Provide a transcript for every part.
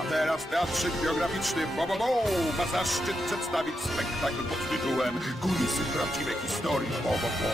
A teraz teatrzyk biograficzny Bo Bo Bo ma zaszczyt przedstawić spektakl pod tytułem Kulisy prawdziwej historii Bo Bo Bo.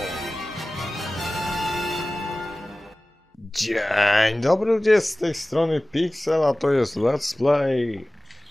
Dzień dobry ludzie, z tej strony Pixel, a to jest Let's Play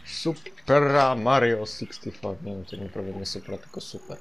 Super Mario 64. Nie wiem, to nieprawidłowo Super, tylko Super.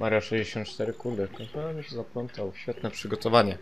Mario 64, kurde, mi się zaplątał. Świetne przygotowanie.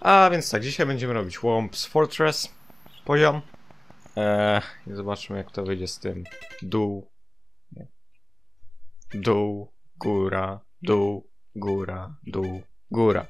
A więc tak, dzisiaj będziemy robić Womps Fortress, poziom. Eee, zobaczmy jak to wyjdzie z tym. Dół. Nie. Dół, góra, dół, góra, dół, góra.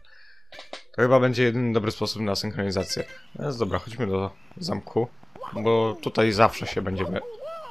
To chyba będzie jedyny dobry sposób na synchronizację. Więc dobra, chodźmy do zamku. Bo tutaj zawsze się będziemy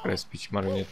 respić. Mario nie...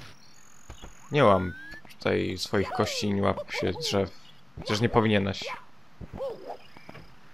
Nie mam tutaj swoich kości, nie łap się drzew. Chociaż nie powinieneś.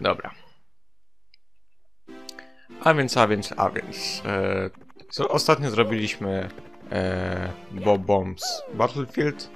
Dobra. A więc, a więc, a więc. E, ostatnio zrobiliśmy e, Bob Bombs Battlefield.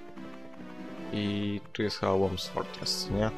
I tu jest chyba Worms Fortress, nie?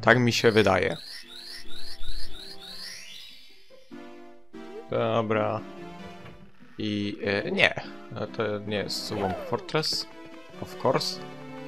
Tak mi się wydaje. Dobra. I e, nie, to nie jest Swamp Fortress, of course,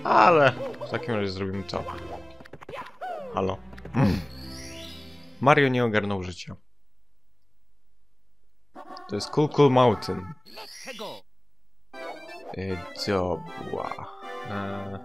ale w takim razie zrobimy to. Halo. Mm. Mario nie ogarnął życia. To jest Cool Cool Mountain. E, dobra. E,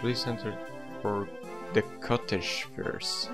please enter for the cottage first.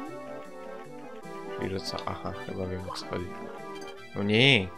Czyli że co? Aha, chyba wiem o co chodzi. No nie.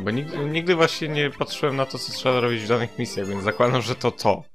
Bo nigdy, nigdy właśnie nie patrzyłem na to, co trzeba robić w danych misjach, więc zakładam, że to to.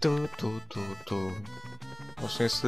Tu, tu, tu, tu. Właśnie jest.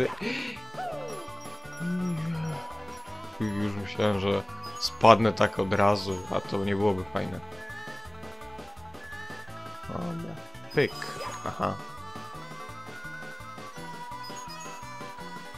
Już myślałem, że spadnę tak od razu, a to nie byłoby fajne. Pyk. Aha.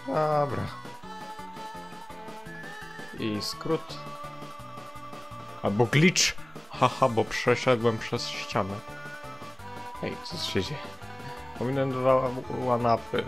Dobra. I skrót. Albo glitch. Haha, bo przeszedłem przez ścianę. Ej, co się dzieje? Pominąłem dwa łanapy.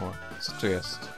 o, co tu jest?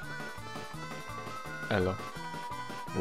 Elo. U.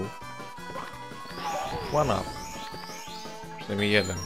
One up. Przynajmniej jeden.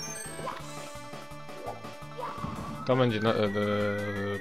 To będzie na, e, e,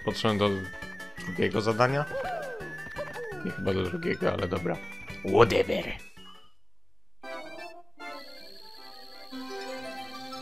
potrzebne do drugiego zadania. Nie chyba do drugiego, ale dobra. Whatever.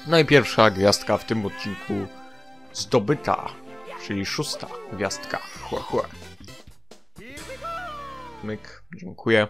No i pierwsza gwiazdka w tym odcinku zdobyta, czyli szósta gwiazdka. Chła, chła. Myk, dziękuję.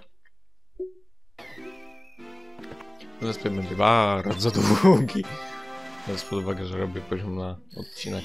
Zespół będzie bardzo długi. Biorąc pod uwagę, że robię poziom na odcinek.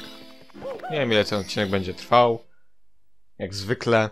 Nie wiem ile ten odcinek będzie trwał. Jak zwykle.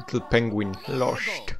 Little Penguin Lost.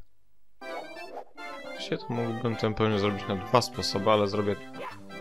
Właściwie to mógłbym ten pewnie zrobić na dwa sposoby, ale zrobię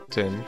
tym.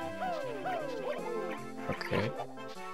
Okej. Okay.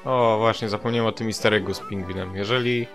O, właśnie, zapomniałem o tym easter eggu z pingwinem. Jeżeli...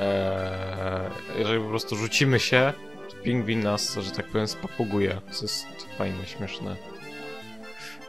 Ee, jeżeli po prostu rzucimy się, to pingwin nas, że tak powiem, spapuguje. To jest fajne, śmieszne.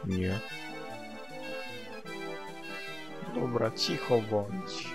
Nie. Dobra, cicho bądź.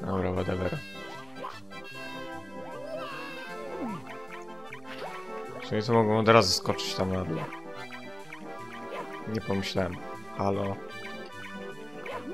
Dobra, whatever. Czyli to mogą od razu skoczyć tam na dół. Nie pomyślałem. Halo.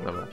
Dobra.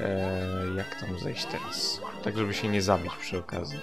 Eee, jak tam zejść teraz? Tak, żeby się nie zabić przy okazji.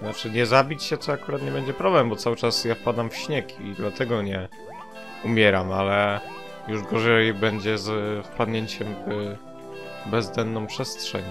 Znaczy nie zabić się to akurat nie będzie problem, bo cały czas ja wpadam w śnieg i dlatego nie umieram, ale już gorzej będzie z wpadnięciem w bezdenną przestrzeń.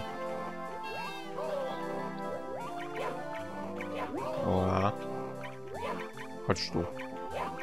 Chodź tu.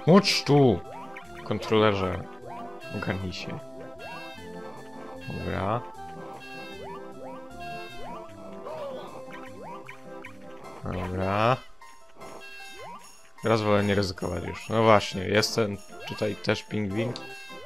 Chodź tu! Kontrolerze. Ogarnij się. Dobra. Dobra. Teraz wolę nie ryzykować już. No właśnie, jestem tutaj też pingwin.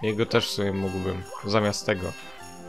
Jego też sobie mógłbym zamiast tego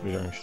wziąć.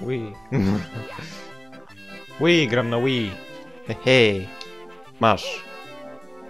Wii. Wii, gram na Wii. Hej, Masz.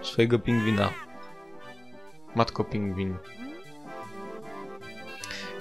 Swojego pingwina. Matko pingwin.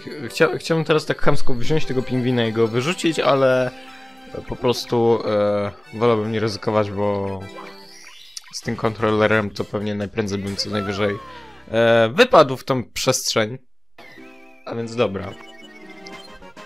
Ch- Chcia, chciałbym teraz tak chamsko wziąć tego pingwina i go wyrzucić, ale po prostu e, wolałbym nie ryzykować, bo z tym kontrolerem to pewnie najprędzej bym co najwyżej e, wypadł w tą przestrzeń. A więc dobra.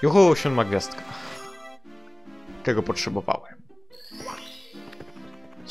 Juhu, siódma gwiazdka. Tego potrzebowałem.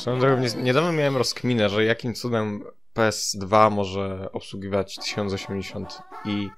Swoją drogą, nie- niedawno miałem rozkminę, że jakim cudem PS2 może obsługiwać 1080i,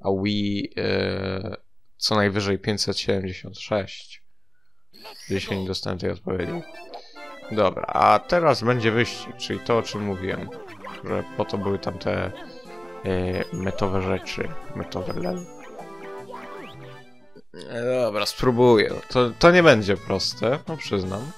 a Wii e, co najwyżej 576. Dzisiaj nie dostałem tej odpowiedzi. Dobra, a teraz będzie wyścig, czyli to o czym mówiłem, że po to były tam te e, metowe rzeczy, metowe lel. E, Dobra, spróbuję. To, to nie będzie proste, no przyznam.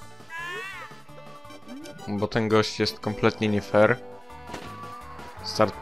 Bo ten gość jest kompletnie nie fair. Start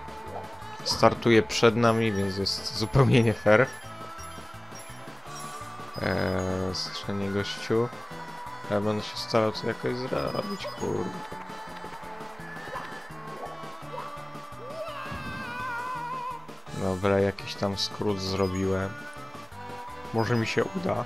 startuje przed nami, więc jest zupełnie nie fair. Eee, strzenie gościu. Ja będę się starał to jakoś zrobić, kurde. Dobra, jakiś tam skrót zrobiłem. Może mi się uda.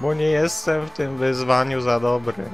Bo nie jestem w tym wyzwaniu za dobry.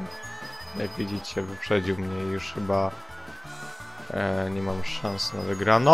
Jak widzicie, wyprzedził mnie i już chyba e, nie mam szans na wygraną.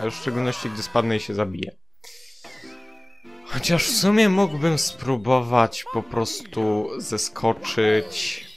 A już w szczególności, gdy spadnę i się zabiję. Chociaż w sumie mógłbym spróbować po prostu zeskoczyć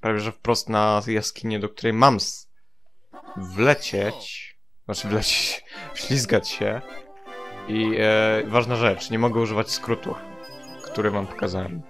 prawie że wprost na jaskinię, do której mam wlecieć. Znaczy wlecieć, ślizgać się. I e, ważna rzecz, nie mogę używać skrótów, które wam pokazałem.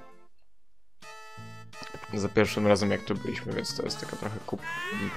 Za pierwszym razem jak tu byliśmy, więc to jest taka trochę kup,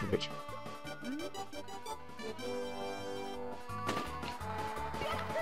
powiedział.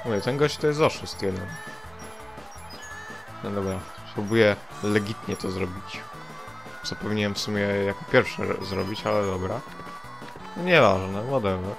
Mówię, ten gość to jest oszust jeden. No dobra, spróbuję legitnie to zrobić. Co powinienem w sumie jako pierwszy ro- zrobić, ale dobra. No Nieważne, whatever.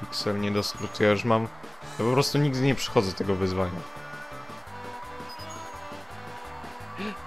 Pixel nie do skrótu, ja już mam... Ja po prostu nigdy nie przychodzę tego wyzwania.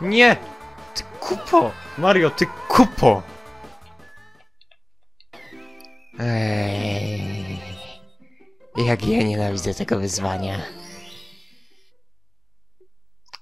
Nie! Ty kupo! Mario, ty kupo! Ej, jak ja nienawidzę tego wyzwania.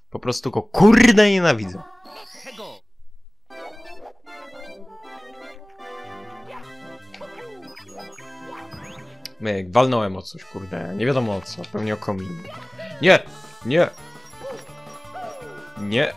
Po prostu go kurde nienawidzę. Myk, walnąłem o coś, kurde. Nie wiadomo o co, pewnie o komin. Nie! Nie! Nie!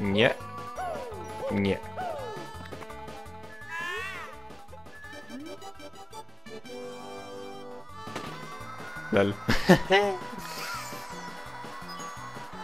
Nie! Nie. Lel.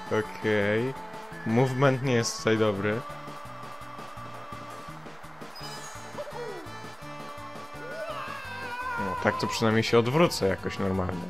Okej. Movement nie jest tutaj dobry. No, tak to przynajmniej się odwrócę jakoś normalnie.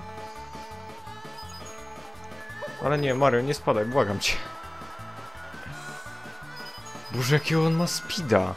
Ale nie, Mario, nie spadaj, błagam cię. Boże, jakiego on ma speeda.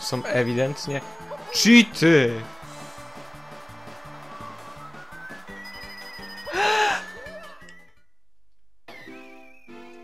Są ewidentnie cheaty.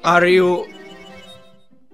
Are you...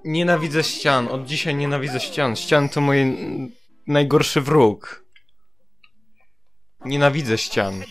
Nienawidzę ścian. Od dzisiaj nienawidzę ścian. Ścian to mój najgorszy wróg. Nienawidzę ścian.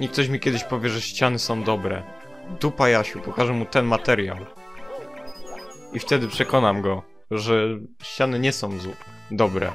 Niech ktoś mi kiedyś powie, że ściany są dobre. Dupa Jasiu, pokażę mu ten materiał. I wtedy przekonam go, że ściany nie są zł- dobre.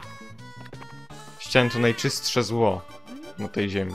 Ściany to najczystsze zło na tej ziemi.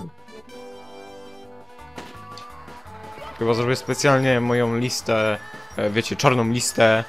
Chyba zrobię specjalnie moją listę, e, wiecie, czarną listę.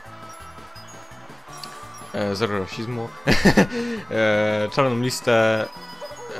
E, zero rasizmu. e, czarną listę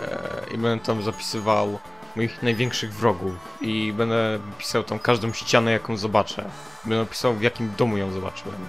e, i będę tam zapisywał moich największych wrogów. I będę pisał tam każdą ścianę, jaką zobaczę. Będę pisał, w jakim domu ją zobaczyłem.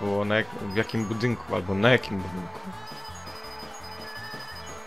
Bo jak, w jakim budynku, albo na jakim budynku.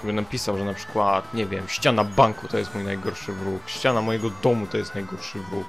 Będę pisał, że na przykład, nie wiem, ściana banku to jest mój najgorszy wróg, ściana mojego domu to jest najgorszy wróg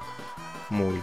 mój.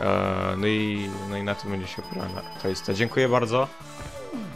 Eee, no, i, no i na tym będzie się opierała ta lista. Dziękuję bardzo.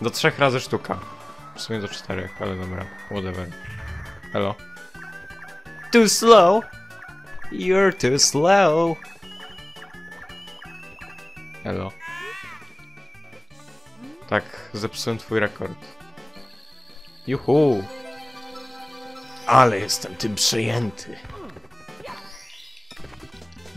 Do trzech razy sztuka. W sumie do czterech, ale dobra, whatever. Hello. Too slow. You're too slow. Elo. Tak, zepsułem twój rekord. Juhu! Ale jestem tym przejęty.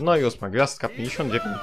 No i ósma gwiazdka, 59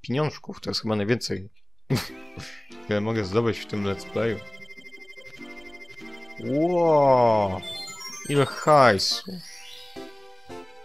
pieniążków, to jest chyba najwięcej. Ile mogę zdobyć w tym let's playu. Wow! Ile hajsu.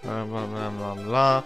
Bla, bla, bla, bla.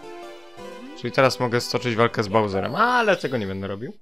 Czyli teraz mogę stoczyć walkę z Bowserem, ale tego nie będę robił.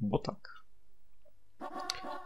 Bo tak.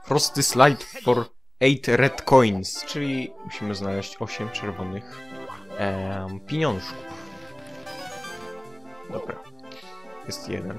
Frosty slide for 8 red coins, czyli musimy znaleźć 8 czerwonych em, pieniążków. Dobra. Jest jeden.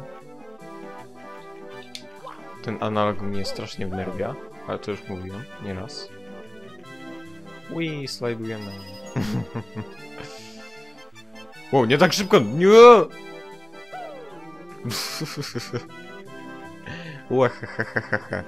Ten analog mnie strasznie wnerwia, ale to już mówiłem nieraz. Ui, slajdujemy. o, nie tak szybko! Nie! Łahahahaha.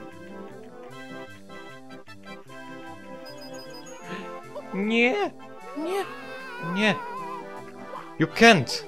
Nie! Nie! Nie! You can't!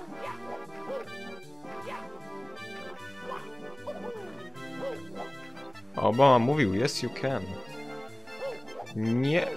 Obama mówił, yes you can. Nie.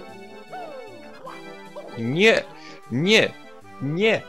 Nie! Nie! Nie!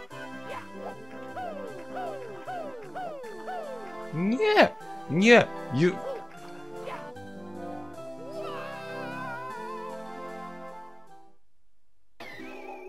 Nie! Nie! You...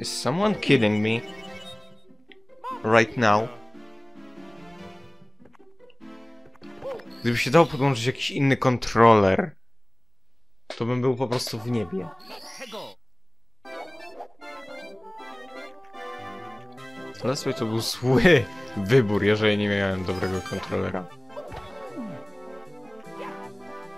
Is someone kidding me? Right now? Gdyby się dało podłączyć jakiś inny kontroler, to bym był po prostu w niebie. Let's Play to był zły wybór, jeżeli nie miałem dobrego kontrolera.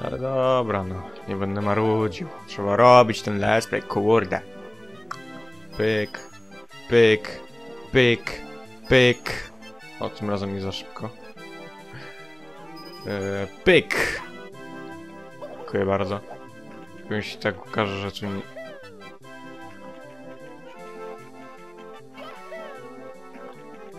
Ale dobra, no. Nie będę marudził. Trzeba robić ten let's play, kurde. Pyk, pyk, pyk, pyk. O, tym razem nie za szybko. Eee, pyk! Dziękuję bardzo. Mi się tak ukaże, że tu nie...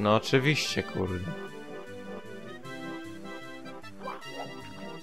No oczywiście, kurde.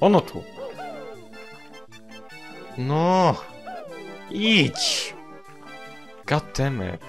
Ono tu. No. Idź. God damn it.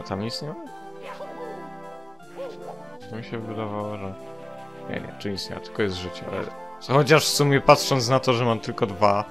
A tam nic nie ma? Mi się wydawało, że... Nie, nie, tu nic nie ma, tylko jest życie, ale... Chociaż w sumie patrząc na to, że mam tylko dwa...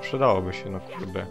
Przydałoby się, no kurde.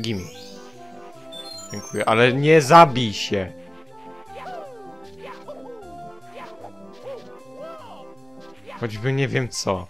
Gimme. Dziękuję, ale nie zabij się! Choćby nie wiem co.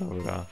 Dobra.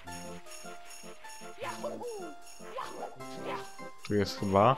Tu jest chyba.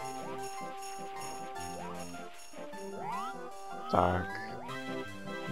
Tak.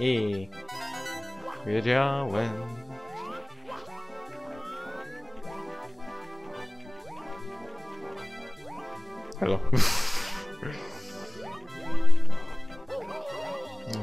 I wiedziałem. Hello.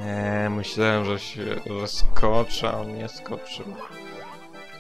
Nie, myślałem, że się że a on nie skoczył.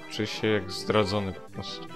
Czy się jak zdradzony po prostu.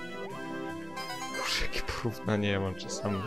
Boże, jakie porównanie ja mam czasami.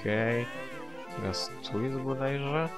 Okej. Teraz tu jest bodajże.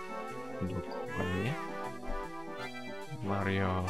Dokładnie. Mario.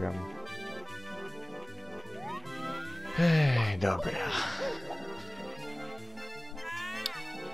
Wiem. Ej, dobra.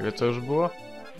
Ile to już było?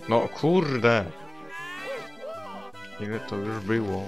No kurde! Ile to już było?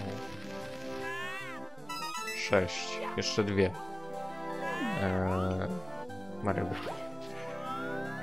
Sześć. Jeszcze dwie. Eee, Mario.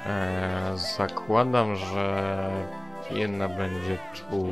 Eee, zakładam, że jedna będzie tu.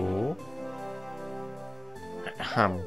Ham.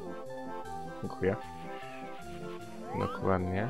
Dziękuję. Dokładnie.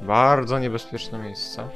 Bardzo niebezpieczne miejsce.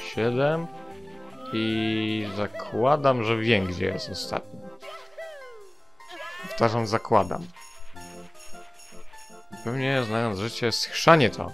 Siedem. I zakładam, że wiem, gdzie jest ostatni. Powtarzam, zakładam. Pewnie znając życie, schrzanie to.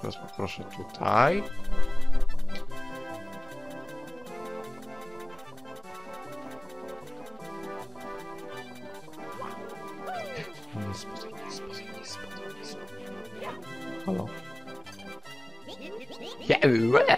Teraz poproszę tutaj.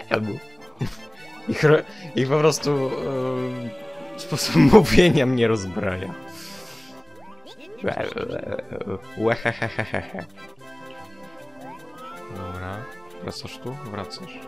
Ich, ro- ich po prostu em, sposób mówienia mnie rozbraja. Łehehehehe. Dobra. Wracasz tu? Wracasz.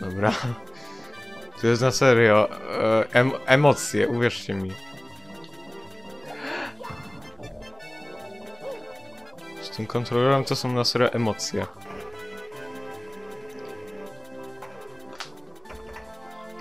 Dobra. To jest na serio. e, Em emocje, uwierzcie mi. Tym kontrolerem to są na serio emocje.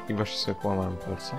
I właśnie sobie połamałem palce.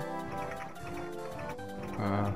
E,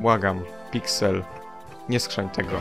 błagam, Pixel. Nie skrzań tego.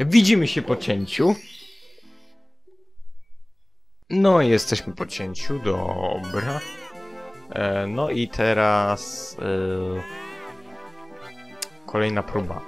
Widzimy się po cięciu. No, jesteśmy po cięciu, dobra. E, no i teraz... E, kolejna próba.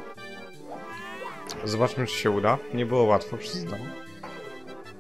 Zobaczmy, czy się uda. Nie było łatwo, przyznam.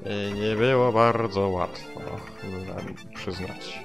E, nie było bardzo łatwo, przyznać.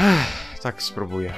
Ech, tak, spróbuję.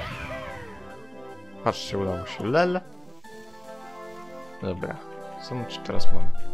Patrzcie, udało się. Lel. Dobra. Co my teraz mam?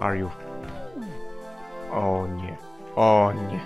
Are you? O nie. O nie.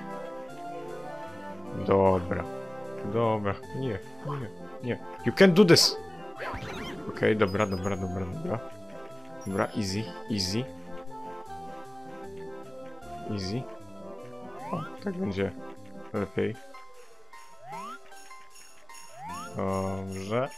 Dobra. Dobra. Nie. Nie. Nie. You can do this! Okej, dobra, dobra, dobra, dobra. Dobra, easy, easy. Easy. O, tak będzie lepiej. Dobrze.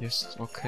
Jest ok.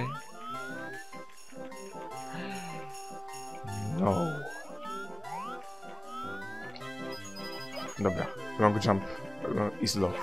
No. Dobra. Long jump is love.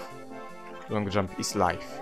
Long jump is life.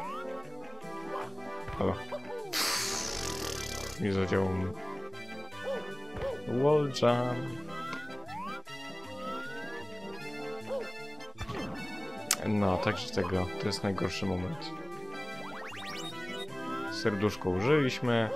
Halo. Nie zadziałał mi. Wall jump. No, także tego. To jest najgorszy moment. Serduszko użyliśmy.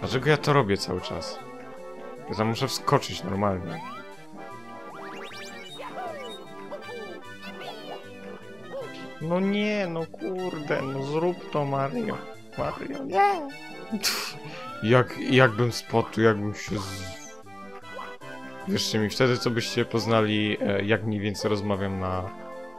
Dlaczego ja to robię cały czas? Ja muszę wskoczyć normalnie. No nie, no kurde, no zrób to Mario. Mario, nie! Jak, jakbym spotu, jakbym się z... Wierzcie mi, wtedy co byście poznali, e, jak mniej więcej rozmawiam na,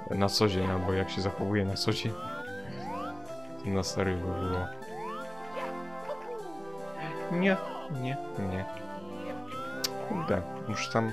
na co dzień, albo jak się zachowuję na co dzień. Na serio by było. Nie, nie, nie. Kurde, muszę tam...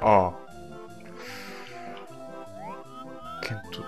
O! Too.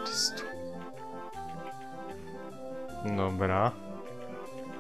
Dobra.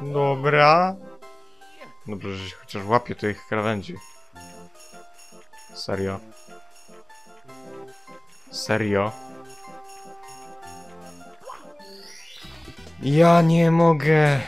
Dobra. Dobrze, że się chociaż łapie tych krawędzi. Serio. Serio. Ja nie mogę.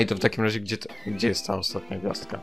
Ej, to w takim razie, gdzie, to, gdzie jest ta ostatnia gwiazdka?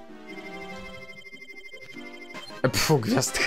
E, Pfu, gwiazdka.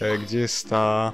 E, gdzie jest ta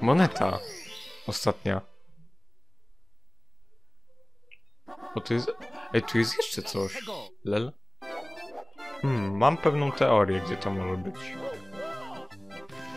moneta ostatnia? O, tu jest... Ej, tu jest jeszcze coś. Lel? Hmm, mam pewną teorię, gdzie to może być.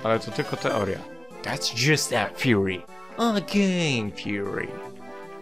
Ale to tylko teoria. That's just that Fury. Again, Fury.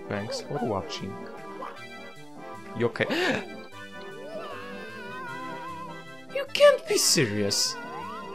Thanks for watching. You okay? You can't be serious.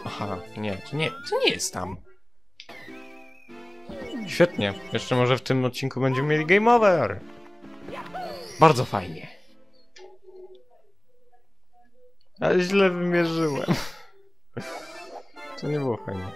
Aha, nie, to nie, to nie jest tam. Świetnie. Jeszcze może w tym odcinku będziemy mieli game over. Bardzo fajnie. Ale źle wymierzyłem. To nie było fajnie.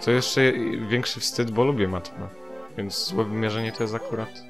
Co jeszcze większy wstyd, bo lubię matmę. Więc złe wymierzenie to jest akurat...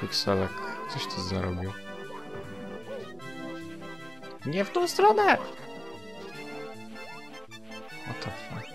Pixelek. Coś ty zarobił. Nie w tą stronę! What the fuck?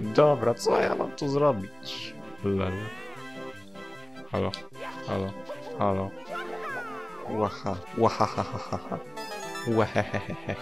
Dobra, co ja mam tu zrobić? Lel. Halo, halo, halo. Łaha, łahahahaha. Łehehehehe.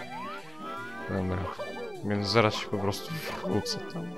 Dobra. Więc zaraz się po prostu wrócę tam.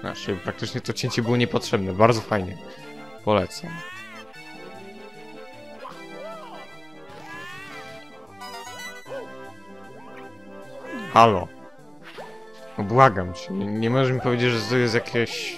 Znaczy, praktycznie to cięcie było niepotrzebne. Bardzo fajnie. Polecam. Halo. No błagam cię, nie, nie możesz mi powiedzieć, że to jest jakieś...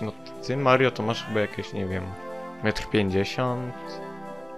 No ty Mario to masz chyba jakieś, nie wiem, metr pięćdziesiąt?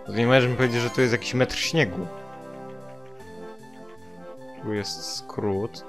Nie możesz mi powiedzieć, że to jest jakiś metr śniegu. Tu jest skrót.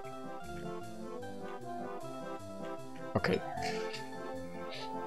Okej.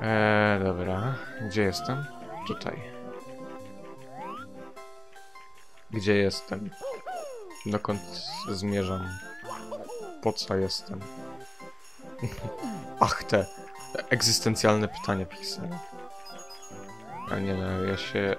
Eee, dobra. Gdzie jestem? Tutaj. Gdzie jestem? Dokąd zmierzam? Po co jestem? Ach, te egzystencjalne pytania Pixel. A nie no, ja się...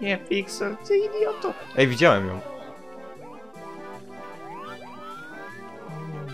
Nie, Pixel, ty idioto! Ej, widziałem ją.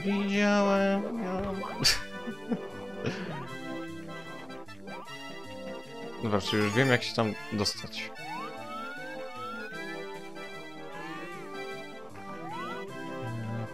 Widziałem ją. Dobra, już wiem jak się tam dostać.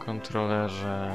Kontrolerze...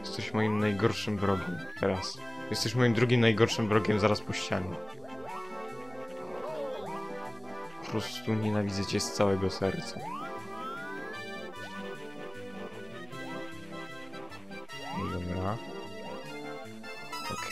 Jesteś moim najgorszym wrogiem teraz. Jesteś moim drugim najgorszym wrogiem zaraz po ścianie. Po prostu nienawidzę cię z całego serca.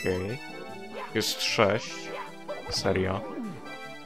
Okej. Jest sześć. Serio.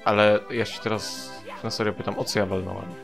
Ale ja się teraz na serio pytam, o co ja walnąłem?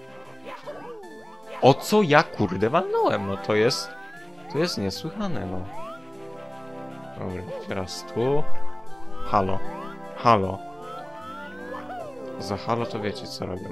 O co ja kurde walnąłem? No to jest... To jest niesłychane, no. Dobra, teraz tu. Halo. Halo. Za halo to wiecie co robię.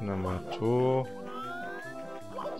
Dobra, tu.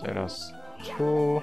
Teraz tu.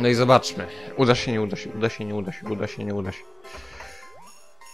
No i zobaczmy. Uda się, nie uda się, uda się, nie uda się, uda się, nie uda się.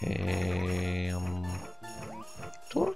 Eee, tu?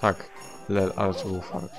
Tak. Lel, ale to był fart.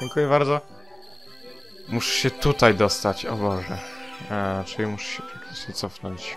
Dziękuję bardzo. Muszę się tutaj dostać, o Boże. A, czyli muszę się praktycznie cofnąć.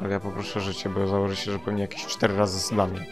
Ale ja poproszę życie, bo założę się, że pewnie jakieś 4 razy zdamię.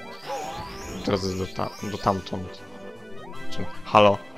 Teraz jest do, ta do tamtąd. Halo?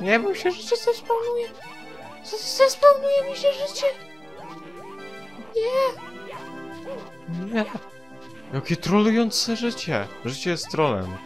Nie bój się, życie zespawnuje. Zespawnuje mi się życie. Nie. Nie. Jakie trolujące życie. Życie jest trolem.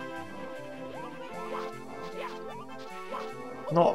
No.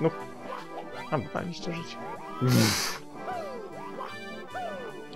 No. A baliście to życie.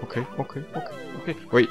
Okej, okej, okej, okej. Oj.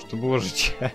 Czy to było życie?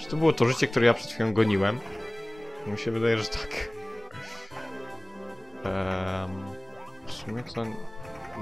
Czy to było to życie, które ja przed chwilą goniłem? Mi się wydaje, że tak. W sumie to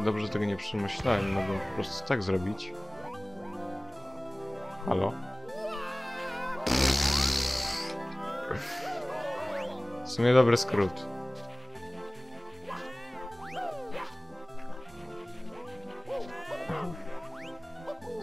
dobrze tego nie przemyślałem, mogłem po prostu tak zrobić. Halo? W sumie dobry skrót.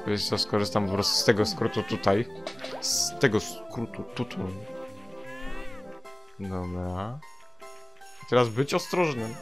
Wiecie co, skorzystam po prostu z tego skrótu tutaj. Z tego skrótu tutaj. Dobra. Teraz być ostrożnym.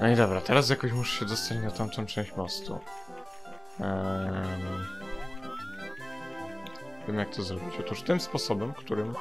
No i dobra, teraz jakoś muszę się dostać na tamtą część mostu. Um, wiem jak to zrobić. Otóż tym sposobem, którym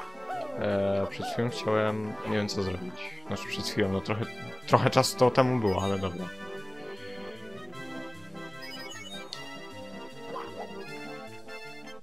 e, przed chwilą chciałem, nie wiem co zrobić. Znaczy przed chwilą, no trochę, trochę czasu to temu było, ale dobra.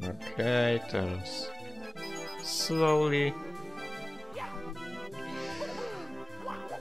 Okay, teraz slowly.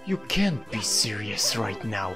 You can't be serious right now.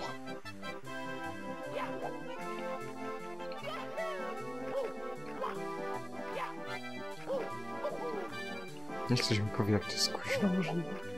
Niech ktoś mi powie, jak to jest kuźwa możliwe.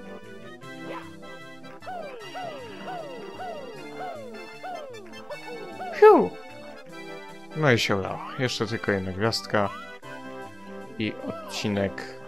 No i się udało. Jeszcze tylko jedna gwiazdka. I odcinek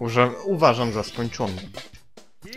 uża- uważam za skończony.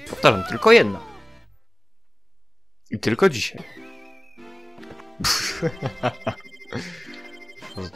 Powtarzam, tylko jedna. I tylko dzisiaj.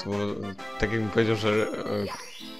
To, tak jakbym powiedział, że e,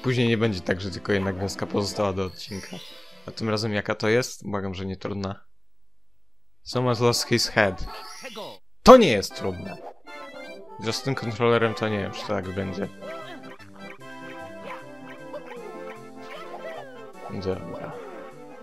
później nie będzie tak, że tylko jedna gwiazdka pozostała do odcinka. A tym razem jaka to jest? Błagam, że nie trudna. Someone's lost his head. To nie jest trudne. Że z tym kontrolerem to nie wiem, czy tak będzie. Dobra.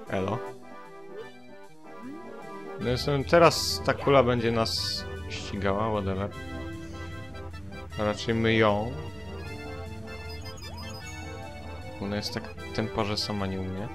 Elo. No jestem, teraz ta kula będzie nas ścigała, whatever. A raczej my ją. Ona jest tak w tempo, że sama nie umie.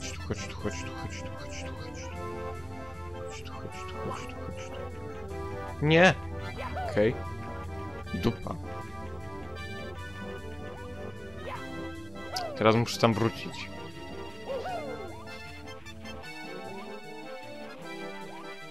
Chodź tu, chodź tu, chodź tu, chodź tu, Nie! Okej. Dupa. Teraz muszę tam wrócić.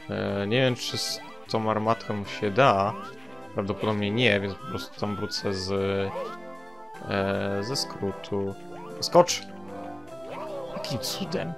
E, nie wiem, czy z tą armatką się da. Prawdopodobnie nie, więc po prostu tam wrócę z... E, ze skrótu. Skocz! Jakim cudem?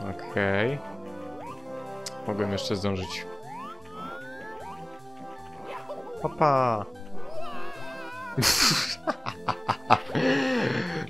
Okej. Mogłem jeszcze zdążyć. Papa!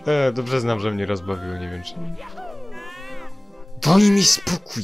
e, dobrze znam, że mnie rozbawiło, nie wiem czy... Daj mi spokój!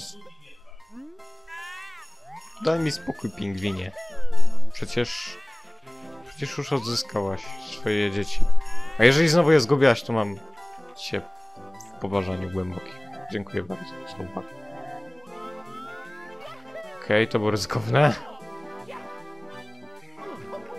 Daj mi spokój, pingwinie. Przecież... Przecież już odzyskałaś swoje dzieci. A jeżeli znowu je zgubiłaś, to mam cię w poważaniu głębokim. Dziękuję bardzo za uwagę. Okej, to było ryzykowne.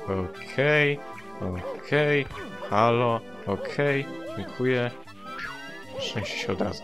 Okej, okej, halo, okej, dziękuję. Szczęście się odradza.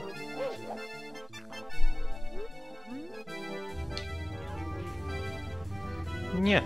Nie.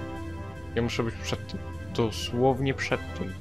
Ja muszę być przed tym. Dosłownie przed tym.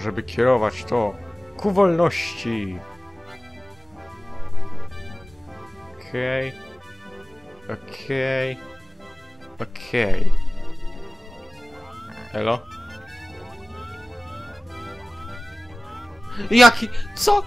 Żeby kierować to ku wolności. Okej. Okej. Okej. Elo? Jaki? Co?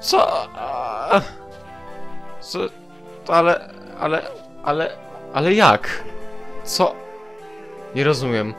Co? Co? Ale, ale, ale, ale jak? Co? Nie rozumiem.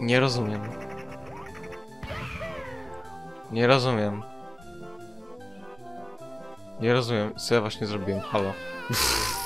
Nie rozumiem. Nie rozumiem. Nie rozumiem, co ja właśnie zrobiłem. Halo.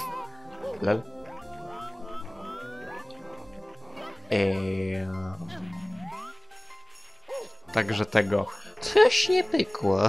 Lel. Eee... Także tego. Coś nie pykło.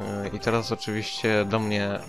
Yy, I teraz oczywiście do mnie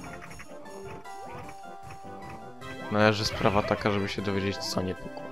należy sprawa taka, żeby się dowiedzieć, co nie pukło.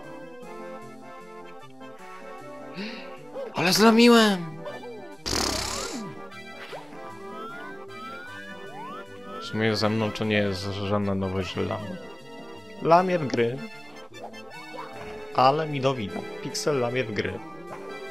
Ale zlamiłem! W sumie ze mną to nie jest żadna nowość, że lamię. Lamię w gry. Ale mi dowida. Pixel lamię w gry.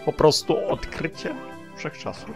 Po prostu odkrycie wszechczasów.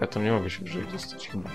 Ja tam nie mogę się wyżej dostać chyba.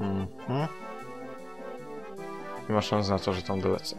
Mhm. Nie ma szans na to, że tam dolecę.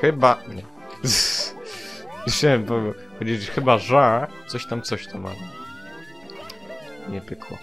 Chyba... nie. Chciałem powie- powiedzieć, chyba, że coś tam, coś tam, ale... Nie pykło.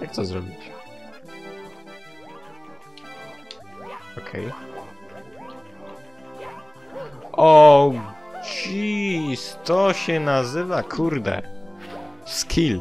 Jak to zrobić? Okej. O, jeez, to się nazywa, kurde, skill.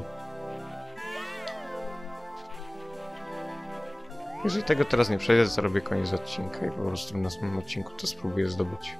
Jeżeli tego teraz nie przejdę, to zrobię koniec odcinka i po prostu w następnym odcinku to spróbuję zdobyć.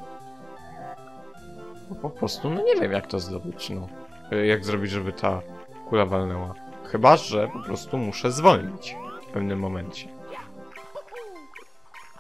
No po prostu, no nie wiem jak to zdobyć, no. Y, Jak zrobić, żeby ta kula walnęła. Chyba, że po prostu muszę zwolnić w pewnym momencie.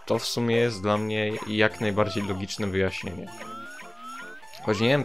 To w sumie jest dla mnie jak najbardziej logiczne wyjaśnienie. Choć nie wiem,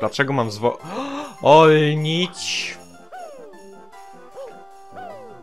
dlaczego mam zwo... Olnić!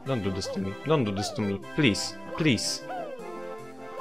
Don't do this to me. Don't do this to me. Please. Please.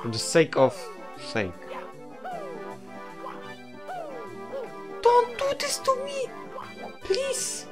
For the sake of... sake. this to me! Please!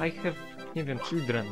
I have, nie wiem, children.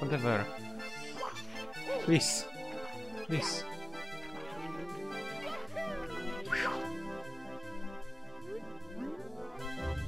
Whatever. Please. Please.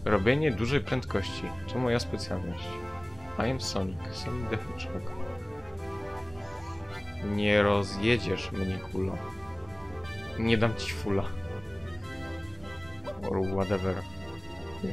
Robienie dużej prędkości. To moja specjalność. I am Sonic. Sonic the Hedgehog. Nie rozjedziesz mnie kulo. Nie dam ci fula. Or whatever.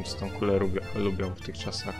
Co tą kulę lubią, lubią w tych czasach.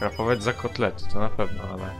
Rapować za kotlety, to na pewno, ale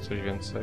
coś więcej.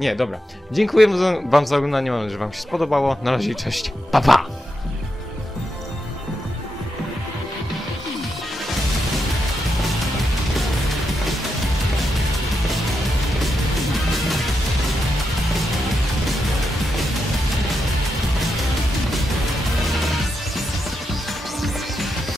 Nie, dobra. Dziękuję wam za oglądanie, mam nadzieję, że wam się spodobało. Na razie, cześć. Pa, pa!